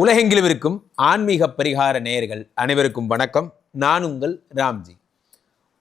உலகெங்கிலும் இருக்கும் ஆன்மீக பரிகார நேயர்கள் அனைவருக்கும் வணக்கம். நான் உங்கள் ராம்ஜி.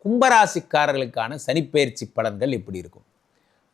கும்பராசிக்காரர்களுக்கான சனிப்பெயர்ச்சி பலன்கள் எப்படி இருக்கும்?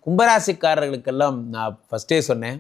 கும்பராசிக்காரர்களுக்கெல்லாம் நான் ஃபஸ்ட்டே சொன்னேன்.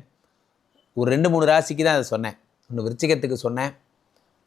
ஒரு ரெண்டு மூணு ராசிக்கு தான் அதை சொன்னேன். ஒன்று விருச்சிகத்துக்கு சொன்னேன்.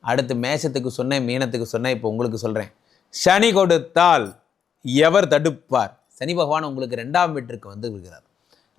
அடுத்து மேஷத்துக்கு சொன்னேன் மீனத்துக்கு சொன்னேன். இப்போ உங்களுக்கு சொல்கிறேன் சனி கொடுத்தால் எவர் தடுப்பார்? சனி பகவான் உங்களுக்கு ரெண்டாம் வீட்டிற்கு வந்து விடுகிறார்.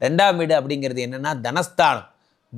ரெண்டாம் வீடு அப்படிங்கிறது என்னென்னா தனஸ்தானம்.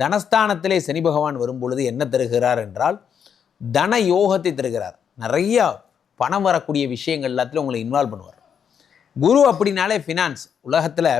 தனஸ்தானத்திலே சனி பகவான் வரும் பொழுது என்ன தருகிறார் என்றால் தன யோகத்தை தருகிறார். நிறைய பணம் வரக்கூடிய விஷயங்கள் எல்லாத்திலும் உங்களை இன்வால்வ் பண்ணுவார். குரு அப்படின்னாலே ஃபினான்ஸ் உலகத்தில்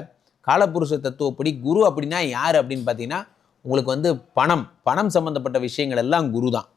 காலப்புருஷ தத்துவப்படி குரு அப்படின்னா யார் அப்படின்னு பார்த்தீங்கன்னா உங்களுக்கு வந்து பணம் பணம் சம்மந்தப்பட்ட விஷயங்கள் எல்லாம் குரு தான்.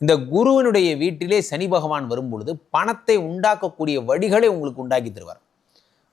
இந்த குருவினுடைய வீட்டிலே சனி பகவான் வரும் பொழுது பணத்தை உண்டாக்கக்கூடிய வழிகளை உங்களுக்கு உண்டாக்கி தருவார்.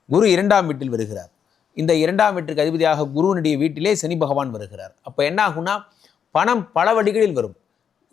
குரு இரண்டாம் வீட்டில் வருகிறார். இந்த இரண்டாம் வீட்டுக்கு அதிபதியாக குருவினுடைய வீட்டிலே சனி பகவான் வருகிறார். அப்போ என்ன ஆகும்னா பணம் பல வழிகளில் வரும்.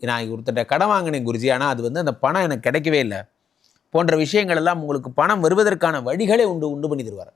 நான் ஒருத்தட்ட கடன் வாங்கினேன் குருஜி ஆனால் அது வந்து அந்த பணம் எனக்கு கிடைக்கவே இல்லை. போன்ற விஷயங்கள் எல்லாம் உங்களுக்கு பணம் வருவதற்கான வழிகளை உண்டு உண்டு பண்ணி தருவார்.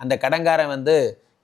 அந்த கடன்காரன் வந்து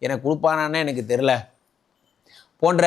எனக்கு கொடுப்பானானே எனக்கு தெரில போன்ற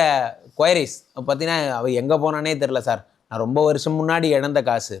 கொயரிஸ் பார்த்தீங்கன்னா அவள் எங்கே போனானே தெரில சார். நான் ரொம்ப வருஷம் முன்னாடி இழந்த காசு.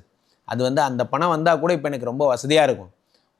அது வந்து அந்த பணம் வந்தால் கூட இப்போ எனக்கு ரொம்ப வசதியாக இருக்கும்.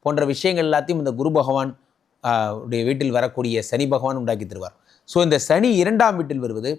போன்ற விஷயங்கள் எல்லாத்தையும் இந்த குரு பகவான் உடைய வீட்டில் வரக்கூடிய சனி பகவான் உண்டாக்கி தருவார். ஸோ இந்த சனி இரண்டாம் வீட்டில் வருவது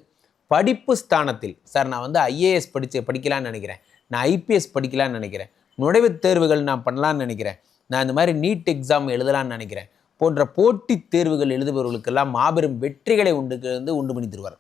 படிப்பு ஸ்தானத்தில். சார் நான் வந்து ஐஏஎஸ் படித்து படிக்கலான்னு நினைக்கிறேன். நான் ஐபிஎஸ் படிக்கலாம்னு நினைக்கிறேன். நுழைவுத் தேர்வுகள் நான் பண்ணலான்னு நினைக்கிறேன். நான் இந்த மாதிரி நீட் எக்ஸாம் எழுதலாம்னு நினைக்கிறேன். போன்ற போட்டித் தேர்வுகள் எழுதுபவர்களுக்கெல்லாம் மாபெரும் வெற்றிகளை உண்டு வந்து உண்டு பண்ணி தருவார்.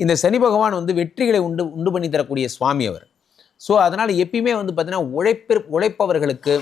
இந்த சனி பகவான் வந்து வெற்றிகளை உண்டு உண்டு பண்ணி தரக்கூடிய சுவாமி அவர். ஸோ அதனால் எப்பயுமே வந்து பார்த்திங்கன்னா உழைப்பிற் உழைப்பவர்களுக்கு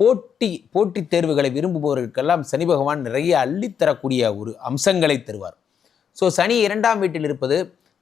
போட்டி போட்டித் தேர்வுகளை விரும்புபவர்களுக்கெல்லாம் சனி பகவான் நிறைய அள்ளித்தரக்கூடிய ஒரு அம்சங்களை தருவார். ஸோ சனி இரண்டாம் வீட்டில் இருப்பது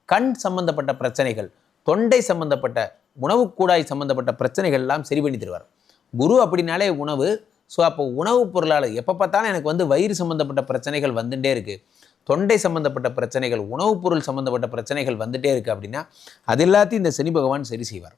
கண் சம்பந்தப்பட்ட பிரச்சனைகள் தொண்டை சம்பந்தப்பட்ட உணவு கூடாய் சம்பந்தப்பட்ட பிரச்சனைகள் எல்லாம் சரி பண்ணி தருவார். குரு அப்படின்னாலே உணவு. ஸோ அப்போ உணவுப் பொருளாளர் எப்போ பார்த்தாலும் எனக்கு வந்து வயிறு சம்பந்தப்பட்ட பிரச்சனைகள் வந்துட்டே இருக்குது தொண்டை சம்பந்தப்பட்ட பிரச்சனைகள் உணவுப் பொருள் சம்பந்தப்பட்ட பிரச்சனைகள் வந்துட்டே இருக்குது அப்படின்னா அது எல்லாத்தையும் இந்த சனி பகவான் சரி செய்வார்.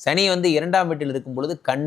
சனி வந்து இரண்டாம் வீட்டில் இருக்கும் பொழுது கண்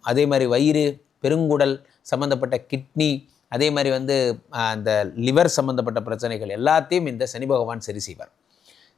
அதே மாதிரி வயிறு பெருங்குடல் சம்மந்தப்பட்ட கிட்னி அதே மாதிரி வந்து அந்த லிவர் சம்மந்தப்பட்ட பிரச்சனைகள் எல்லாத்தையும் இந்த சனி பகவான் சரி செய்வார்.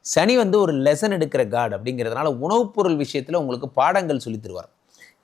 சனி வந்து ஒரு லெசன் எடுக்கிற காட் அப்படிங்கிறதுனால உணவுப் பொருள் விஷயத்தில் உங்களுக்கு பாடங்கள் சொல்லி தருவார்.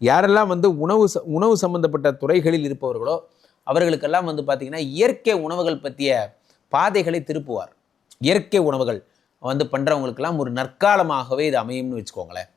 யாரெல்லாம் வந்து உணவு ச- உணவு சம்மந்தப்பட்ட துறைகளில் இருப்பவர்களோ அவர்களுக்கெல்லாம் வந்து பார்த்திங்கன்னா இயற்கை உணவுகள் பற்றிய பாதைகளை திருப்புவார். இயற்கை உணவுகள் வந்து பண்ணுறவங்களுக்கெல்லாம் ஒரு நற்காலமாகவே இது அமையும்னு வச்சுக்கோங்களேன்.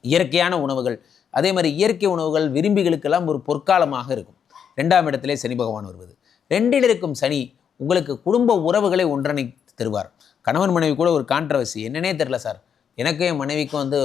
இயற்கையான உணவுகள் அதே மாதிரி இயற்கை உணவுகள் விரும்பிகளுக்கெல்லாம் ஒரு பொற்காலமாக இருக்கும். ரெண்டாம் இடத்திலே சனி பகவான் வருவது. ரெண்டில் இருக்கும் சனி உங்களுக்கு குடும்ப உறவுகளை ஒன்றிணைத்து தருவார். கணவன் மனைவி கூட ஒரு கான்ட்ரவர்சி என்னன்னே தெரில சார். எனக்கும் என் மனைவிக்கும் வந்து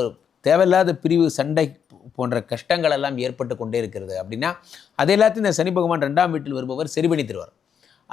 தேவையில்லாத பிரிவு சண்டை போன்ற கஷ்டங்கள் எல்லாம் ஏற்பட்டு கொண்டே இருக்கிறது. அப்படின்னா அது எல்லாத்தையும் இந்த சனி பகவான் ரெண்டாம் வீட்டில் வருபவர் சரி பண்ணி தருவார்.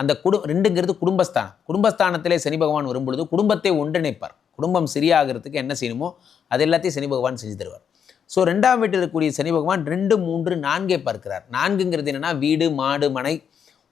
அந்த குடு ரெண்டுங்கிறது குடும்பஸ்தானம். குடும்பஸ்தானத்திலே சனி பகவான் வரும்பொழுது குடும்பத்தை ஒன்றிணைப்பார். குடும்பம் சரியாகிறதுக்கு என்ன செய்யணுமோ அது எல்லாத்தையும் சனி பகவான் செஞ்சு தருவார். ஸோ ரெண்டாம் வீட்டில் இருக்கக்கூடிய சனி பகவான் ரெண்டு மூன்று நான்கே பார்க்கிறார். நான்குங்கிறது என்னென்னா வீடு மாடு மனை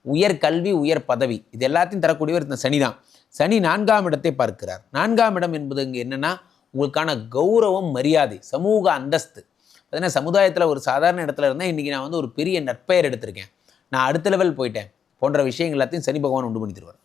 உயர் கல்வி உயர் பதவி. இது எல்லாத்தையும் தரக்கூடியவர் இந்த சனி தான். சனி நான்காம் இடத்தை பார்க்கிறார். நான்காம் இடம் என்பது இங்கே என்னென்னா உங்களுக்கான கௌரவம் மரியாதை சமூக அந்தஸ்து. பார்த்தீங்கன்னா சமுதாயத்தில் ஒரு சாதாரண இடத்துல இருந்தால் இன்றைக்கி நான் வந்து ஒரு பெரிய நற்பெயர் எடுத்திருக்கேன். நான் அடுத்த லெவல் போயிட்டேன். போன்ற விஷயங்கள் எல்லாத்தையும் சனி பகவான் உண்டு பண்ணி தருவார்.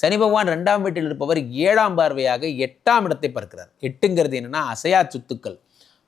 சனி பகவான் ரெண்டாம் வீட்டில் இருப்பவர் ஏழாம் பார்வையாக எட்டாம் இடத்தை பார்க்கிறார். எட்டுங்கிறது என்னென்னா அசையா சொத்துக்கள்.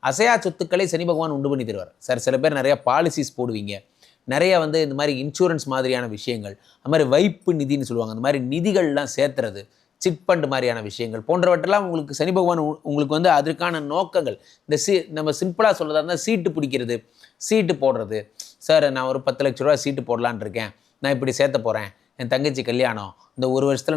அசையா சொத்துக்களை சனி பகவான் உண்டு பண்ணி தருவார். சார் சில பேர் நிறைய பாலிசிஸ் போடுவீங்க. நிறைய வந்து இந்த மாதிரி இன்சூரன்ஸ் மாதிரியான விஷயங்கள் அது மாதிரி வைப்பு நிதின்னு சொல்லுவாங்க. அந்த மாதிரி நிதிகள்லாம் சேர்த்துறது சிட் ஃபண்ட் மாதிரியான விஷயங்கள் போன்றவற்றெல்லாம் உங்களுக்கு சனி பகவான் உ- உங்களுக்கு வந்து அதற்கான நோக்கங்கள். இந்த சீ நம்ம சிம்பிளாக சொல்கிறதா இருந்தால் சீட்டு பிடிக்கிறது சீட்டு போடுறது. சார் நான் ஒரு பத்து லட்ச ரூபா சீட்டு போடலான்னு இருக்கேன். நான் இப்படி சேர்த்த போகிறேன் என் தங்கச்சி கல்யாணம் இந்த ஒரு வருஷத்தில்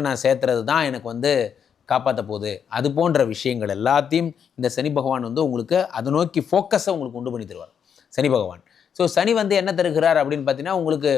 நான் சேர்த்துறது தான் எனக்கு வந்து காப்பாற்ற போகுது அது போன்ற விஷயங்கள் எல்லாத்தையும் இந்த சனி பகவான் வந்து உங்களுக்கு அதை நோக்கி ஃபோக்கஸை உங்களுக்கு உண்டு பண்ணி தருவார். சனி பகவான். ஸோ சனி வந்து என்ன தருகிறார் அப்படின்னு பார்த்தீங்கன்னா உங்களுக்கு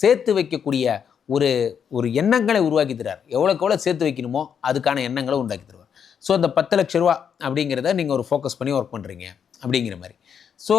சேர்த்து வைக்கக்கூடிய ஒரு ஒரு எண்ணங்களை உருவாக்கி தருவார். எவ்வளோக்கு எவ்வளோ சேர்த்து வைக்கணுமோ அதுக்கான எண்ணங்களை உண்டாக்கி தருவார். ஸோ அந்த பத்து லட்ச ரூபா அப்படிங்கிறத நீங்கள் ஒரு ஃபோக்கஸ் பண்ணி ஒர்க் பண்ணுறீங்க அப்படிங்கிற மாதிரி. ஸோ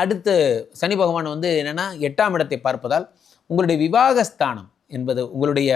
அடுத்து சனி பகவான் வந்து என்னென்னா எட்டாம் இடத்தை பார்ப்பதால் உங்களுடைய விவாகஸ்தானம் என்பது உங்களுடைய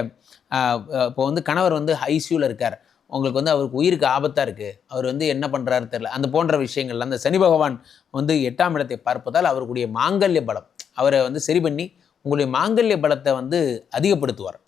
இப்போ வந்து கணவர் வந்து ஐசியூவில் இருக்கார். உங்களுக்கு வந்து அவருக்கு உயிருக்கு ஆபத்தாக இருக்குது அவர் வந்து என்ன பண்ணுறாரு தெரில அந்த போன்ற விஷயங்கள் அந்த சனி பகவான் வந்து எட்டாம் இடத்தை பார்ப்பதால் அவருடைய மாங்கல்ய பலம் அவரை வந்து சரி பண்ணி உங்களுடைய மாங்கல்ய பலத்தை வந்து அதிகப்படுத்துவார்.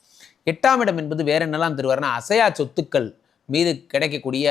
எட்டாம் இடம் என்பது வேற என்னெல்லாம் தருவார்னா அசையா சொத்துக்கள் மீது கிடைக்கக்கூடிய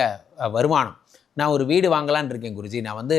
வருமானம். நான் ஒரு வீடு வாங்கலான்னு இருக்கேன் குருஜி. நான் வந்து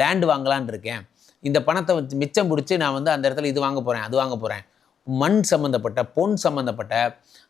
லேண்டு வாங்கலான்னு இருக்கேன். இந்த பணத்தை வச்சு மிச்சம் பிடிச்சி நான் வந்து அந்த இடத்துல இது வாங்க போகிறேன் அது வாங்க போகிறேன் மண் சம்மந்தப்பட்ட பொன் சம்மந்தப்பட்ட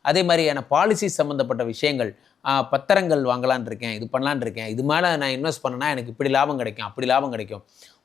அதே மாதிரியான பாலிசி சம்மந்தப்பட்ட விஷயங்கள் பத்திரங்கள் வாங்கலான் இருக்கேன் இது பண்ணலான்னு இருக்கேன் இது மேலே நான் இன்வெஸ்ட் பண்ணனா எனக்கு இப்படி லாபம் கிடைக்கும் அப்படி லாபம் கிடைக்கும்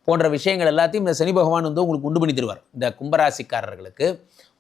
போன்ற விஷயங்கள் எல்லாத்தையும் இந்த சனி பகவான் வந்து உங்களுக்கு உண்டு பண்ணி தருவார். இந்த கும்பராசிக்காரர்களுக்கு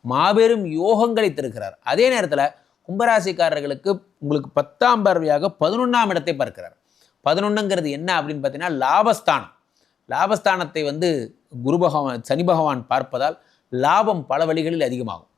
மாபெரும் யோகங்களை தருகிறார். அதே நேரத்தில் கும்பராசிக்காரர்களுக்கு உங்களுக்கு பத்தாம் பார்வையாக பதினொன்றாம் இடத்தை பார்க்கிறார். பதினொன்றுங்கிறது என்ன அப்படின்னு பார்த்தீங்கன்னா லாபஸ்தானம். லாபஸ்தானத்தை வந்து குரு பகவான் சனி பகவான் பார்ப்பதால் லாபம் பல வழிகளில் அதிகமாகும்.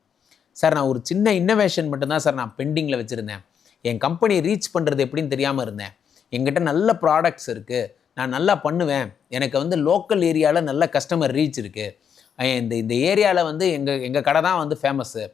சார் நான் ஒரு சின்ன இன்னோவேஷன் மட்டும்தான் சார் நான் பெண்டிங்கில் வச்சுருந்தேன். என் கம்பெனி ரீச் பண்ணுறது எப்படின்னு தெரியாமல் இருந்தேன். என்கிட்ட நல்ல ப்ராடக்ட்ஸ் இருக்குது நான் நல்லா பண்ணுவேன். எனக்கு வந்து லோக்கல் ஏரியாவில் நல்ல கஸ்டமர் ரீச் இருக்குது இந்த இந்த ஏரியாவில் வந்து எங்கள் எங்கள் கடை தான் வந்து ஃபேமஸ்ஸு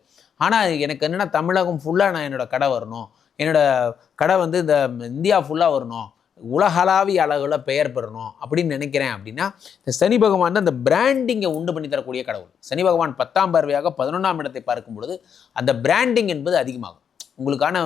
ஆனால் எனக்கு என்னென்னா தமிழகம் ஃபுல்லாக நான் என்னோடய கடை வரணும். என்னோடய கடை வந்து இந்த இந்தியா ஃபுல்லாக வரணும். உலகளாவிய அளவில் பெயர் பெறணும் அப்படின்னு நினைக்கிறேன் அப்படின்னா இந்த சனி பகவான் தான் அந்த பிராண்டிங்கை உண்டு பண்ணி தரக்கூடிய கடவுள். சனி பகவான் பத்தாம் பார்வையாக பதினொன்றாம் இடத்தை பார்க்கும் பொழுது அந்த பிராண்டிங் என்பது அதிகமாகும். உங்களுக்கான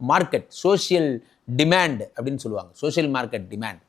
மார்க்கெட் சோஷியல் டிமாண்ட் அப்படின்னு சொல்லுவாங்க. சோஷியல் மார்க்கெட் டிமாண்ட்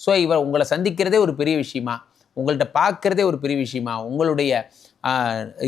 ஸோ இவர் உங்களை சந்திக்கிறதே ஒரு பெரிய விஷயமா? உங்கள்கிட்ட பார்க்குறதே ஒரு பெரிய விஷயமா? உங்களுடைய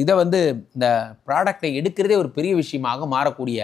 இதை வந்து இந்த ப்ராடக்டை எடுக்கிறதே ஒரு பெரிய விஷயமாக மாறக்கூடிய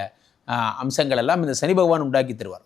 அம்சங்கள் எல்லாம் இந்த சனி பகவான் உண்டாக்கி தருவார்.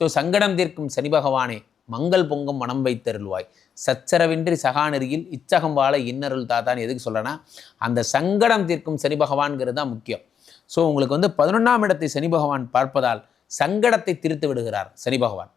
ஸோ சங்கடம் தீர்க்கும் சனி பகவானே மங்கள் பொங்கும் மனம் வைத்தருள்வாய். சச்சரவின்றி சகாநெறியில் இச்சகம் வாழ இன்னருள் தாத்தான்னு எதுக்கு சொல்கிறேன்னா அந்த சங்கடம் தீர்க்கும் சனி பகவான்கிறது தான் முக்கியம். ஸோ உங்களுக்கு வந்து பதினொன்றாம் இடத்தை சனி பகவான் பார்ப்பதால் சங்கடத்தை திருத்து விடுகிறார் சனி பகவான்.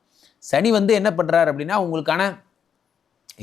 சனி வந்து என்ன பண்ணுறார் அப்படின்னா உங்களுக்கான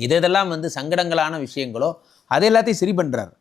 இதெல்லாம் வந்து சங்கடங்களான விஷயங்களோ அது எல்லாத்தையும் சரி பண்ணுறார்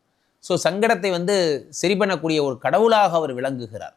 ஸோ சங்கடத்தை வந்து சரி பண்ணக்கூடிய ஒரு கடவுளாக அவர் விளங்குகிறார்.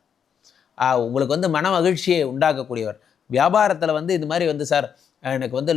ஆஹ் உங்களுக்கு வந்து மன மகிழ்ச்சியை உண்டாக்கக்கூடியவர். வியாபாரத்தில் வந்து இது மாதிரி வந்து சார் எனக்கு வந்து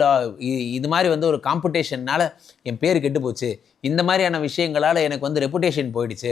இது மாதிரி வந்து ஒரு காம்படிஷன்னால் என் பேர் கெட்டு போச்சு. இந்த மாதிரியான விஷயங்களால் எனக்கு வந்து ரெப்புடேஷன் போயிடுச்சு.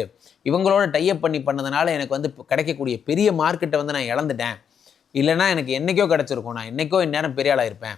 இவங்களோட டைப் பண்ணி பண்ணதுனால எனக்கு வந்து கிடைக்கக்கூடிய பெரிய மார்க்கெட்டை வந்து நான் இழந்துட்டேன். இல்லைன்னா எனக்கு என்னைக்கோ கிடச்சிருக்கும். நான் என்றைக்கோ இந்நேரம் பெரிய ஆளாக இருப்பேன்.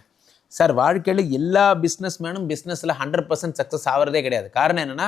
சார் வாழ்க்கையில் எல்லா பிஸ்னஸ்மேனும் பிஸ்னஸில் ஹண்ட்ரட் பர்சன்ட் சக்ஸஸ் ஆகிறதே கிடையாது. காரணம் என்னென்னா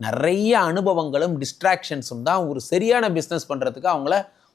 நிறைய அனுபவங்களும் டிஸ்ட்ராக்ஷன்ஸும் தான் ஒரு சரியான பிஸ்னஸ் பண்ணுறதுக்கு அவங்கள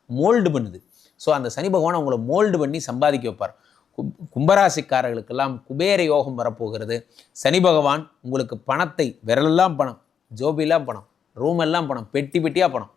மோல்டு பண்ணுது. ஸோ அந்த சனி பகவான் அவங்கள மோல்டு பண்ணி சம்பாதிக்க வைப்பார். கும்- கும்பராசிக்காரர்களுக்கெல்லாம் குபேர யோகம் வரப்போகிறது. சனி பகவான் உங்களுக்கு பணத்தை விரலெல்லாம் பணம் ஜோபிலாம் பணம் ரூம் எல்லாம் பணம் பெட்டி பெட்டியாக பணம்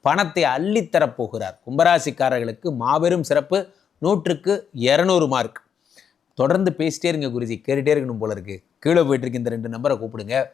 பணத்தை அள்ளித்தரப் போகிறார் கும்பராசிக்காரர்களுக்கு மாபெரும் சிறப்பு நூற்றுக்கு இரநூறு மார்க் தொடர்ந்து பேசிட்டே இருங்க குருஜி கேட்டுட்டே இருக்கணும் போல இருக்கு. கீழே போயிட்டுருக்கு இந்த ரெண்டு நம்பரை கூப்பிடுங்க.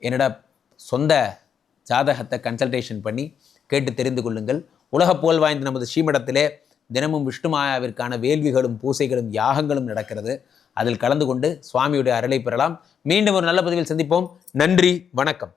என்னோட சொந்த ஜாதகத்தை கன்சல்டேஷன் பண்ணி கேட்டு தெரிந்து கொள்ளுங்கள். உலக புகழ் வாய்ந்த நமது ஸ்ரீமடத்திலே தினமும் விஷ்ணுமாயாவிற்கான வேள்விகளும் பூசைகளும் யாகங்களும் நடக்கிறது. அதில் கலந்து கொண்டு சுவாமியுடைய அருளை பெறலாம். மீண்டும் ஒரு நல்ல பதிவில் சந்திப்போம். நன்றி வணக்கம்.